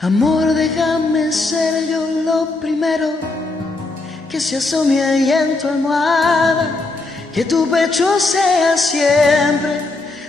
Amor, déjame ser yo lo primero que se asome ahí en tu almohada, que tu pecho sea siempre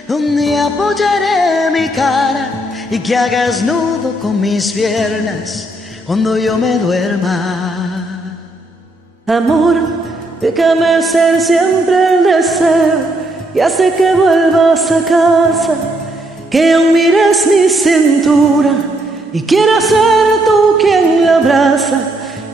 donde apoyaré mi cara y que hagas nudo con mis piernas cuando yo me duerma. Amor, déjame ser siempre el deseo y hace que vuelvas a casa, que aún mires mi cintura y quiera ser tú quien la abraza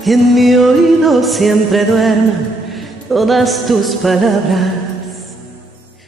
y en mi oído siempre duerman todas tus palabras.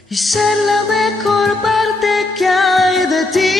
Y ser la mejor parte que hay de ti.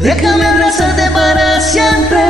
Déjame abrazarte para siempre,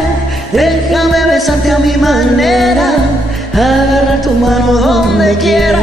déjame besarte a mi manera, agarrar tu mano donde quiera,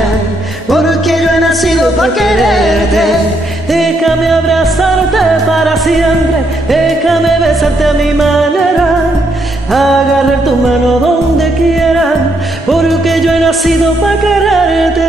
porque yo he nacido para quererte. Déjame abrazarte para siempre, déjame besarte a mi manera, agarrar tu mano donde quiera, porque yo he nacido para quererte.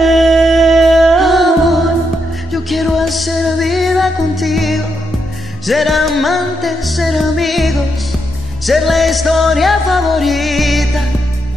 Amor, yo quiero hacer vida contigo, ser amantes, ser amigos, ser la historia favorita.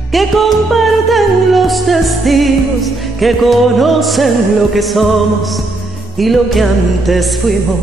Que comparten los testigos, que conocen lo que somos y lo que antes fuimos.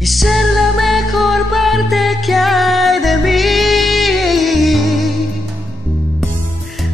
y ser la mejor parte que hay de mí.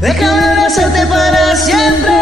Déjame abrazarte para siempre,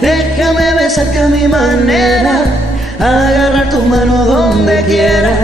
déjame besarte a mi manera, agarrar tu mano donde quiera,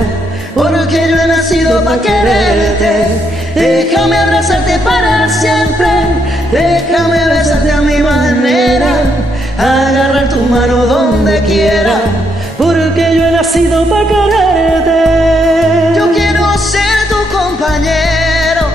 porque yo he nacido para quererte. Déjame abrazarte para siempre, déjame besarte a mi manera, agarrar tu mano donde quiera. Porque yo he nacido para quererte. Yo quiero ser tu compañero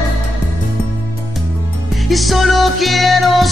y solo quiero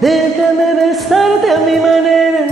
Déjame besarte a mi manera,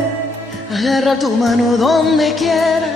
agarra tu mano donde quiera.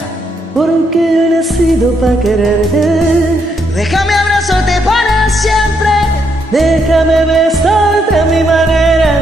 porque yo he nacido para quererte. Déjame abrazarte para siempre, Déjame besarte a mi manera,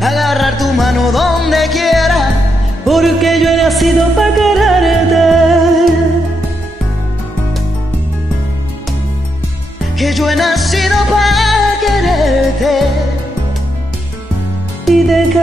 agarrar tu mano donde quiera. porque yo he nacido para quererte.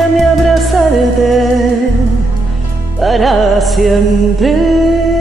Déjame abrazarte para siempre.